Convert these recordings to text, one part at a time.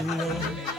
Ha ha ha ha!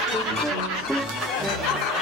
フフフフ。